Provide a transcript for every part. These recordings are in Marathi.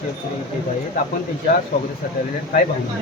शिवसेने इथे येत आहेत. आपण त्यांच्या स्वागतासाठी आलेले काय भावना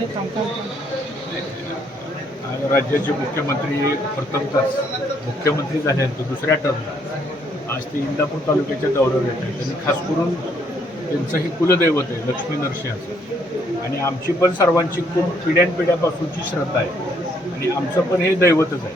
राज्याचे मुख्यमंत्री प्रथमतच मुख्यमंत्री झाल्यानंतर दुसऱ्या टर्मला आज ते इंदापूर तालुक्याच्या दौऱ्यावर येत आहेत. आणि खास करून त्यांचं हे कुलदैवत आहे लक्ष्मी नरसिंहाचं. आणि आमची पण सर्वांची खूप पिढ्यानपिढ्यापासूनची श्रद्धा आहे. आणि आमचं पण हे दैवतच आहे.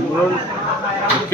म्हणून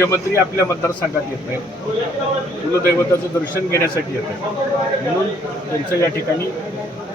मुख्यमंत्री आपल्या मतदारसंघात येत आहेत कुलदैवताचं दर्शन घेण्यासाठी येत आहेत. म्हणून त्यांचं या ठिकाणी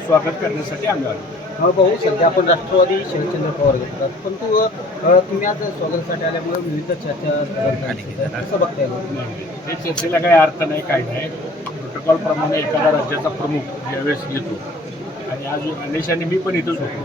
स्वागत करण्यासाठी आम्ही आलो. हा भाऊ सध्या आपण राष्ट्रवादी शरदचंद्र पवार घेतात. पण तू अ, तुम्ही आज स्वागतासाठी आल्यामुळे विविध चर्चा बघताय बरं? हे चर्चेला काही अर्थ नाही काय नाही. प्रोटोकॉल प्रमाणे एखादा राज्याचा प्रमुख ज्यावेळेस येतो. आणि आज गणेशाने मी पण इथंच होतो.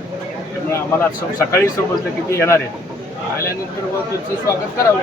त्यामुळे आम्हाला सकाळी समजलं की ते येणार आहेत. आल्यानंतर मग त्यांचं स्वागत करावं.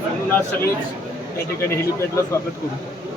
म्हणून आज सगळेच त्या ठिकाणी हेलिपॅडला स्वागत करू.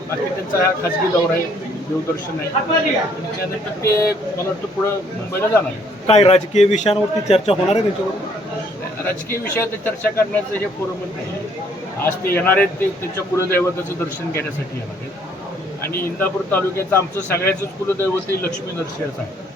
बाकी त्यांचा हा खाजगी दौरा आहे देवदर्शन आहे. त्यानंतर ते मला वाटतं पुढं मुंबईला जाणार आहे. काय राजकीय विषयांवरती चर्चा होणार आहे त्यांच्यावर? राजकीय विषयात चर्चा करण्याचं हे फोरमच नाही आज ते येणार आहेत ते त्यांच्या कुलदैवताचं दर्शन घेण्यासाठी येणार आहेत. आणि इंदापूर तालुक्याचं आमचं सगळ्याचंच कुलदैवत हे लक्ष्मी नरसिंहच आहे.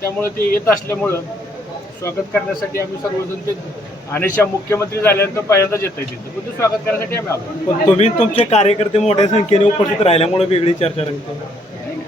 त्यामुळे ते येत असल्यामुळं स्वागत करण्यासाठी आम्ही सर्वजण ते आणेशा मुख्यमंत्री झाल्यानंतर पहिल्यांदाच येत आहे तिथं. पण ते स्वागत करण्यासाठी आम्ही आलो. पण तुम्ही तुमचे कार्यकर्ते मोठ्या संख्येने उपस्थित राहिल्यामुळे वेगळी चर्चा रंगते.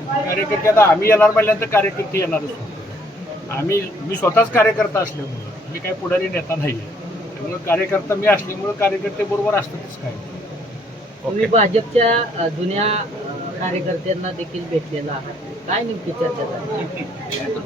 कार्यकर्ते आता आम्ही येणार म्हणल्यानंतर कार्यकर्ते येणारच आम्ही मी स्वतःच कार्यकर्ता असल्यामुळं मी काही पुढारी नेता नाही आहे. त्यामुळे कार्यकर्ता मी असल्यामुळं कार्यकर्ते बरोबर असतातच काय. तुम्ही भाजपच्या जुन्या कार्यकर्त्यांना देखील भेटलेला आहात. काय नेमकी चर्चा झाली?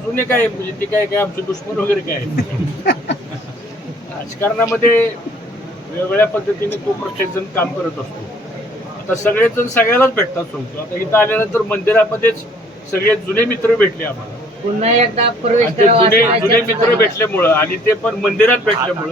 जुने काय म्हणजे ते काय काय आमचे दुश्मन वगैरे काय राजकारणामध्ये वेगवेगळ्या पद्धतीने तो प्रत्येकजण काम करत असतो. आता सगळेच जण सगळ्यालाच भेटतात सोडतो आता इथं आल्यानंतर मंदिरामध्येच सगळे जुने मित्र भेटले आम्हाला. पुन्हा एकदा प्रवेश आणि ते करावा जुने असं जुने मित्र. भेटल्यामुळं आणि ते पण मंदिरात भेटल्यामुळं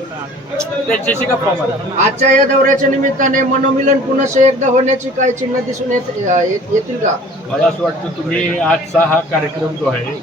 त्यांच्याशी गप्पा मारा. आजच्या या दौऱ्याच्या निमित्ताने मनोमिलन पुन्हा एकदा होण्याची काय चिन्ह दिसून येत येत- येतील का? मला असं वाटतं तुम्ही आजचा हा कार्यक्रम जो आहे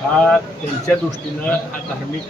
हा त्यांच्या दृष्टीनं हा धार्मिक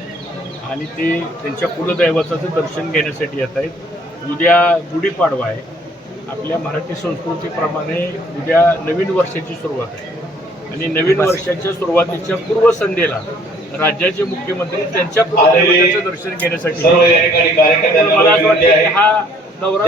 आणि ते त्यांच्या कुलदैवताचं दर्शन घेण्यासाठी येत आहेत. उद्या गुढीपाडवा आहे. आपल्या मराठी संस्कृतीप्रमाणे उद्या नवीन वर्षाची सुरुवात आहे. आणि नवीन वर्षाच्या सुरुवातीच्या पूर्वसंध्येला राज्याचे मुख्यमंत्री त्यांच्या कुलदैवताचं दर्शन घेण्यासाठी सर्व या ठिकाणी कार्यकर्त्यांना मला असं वाटतं हा दौरा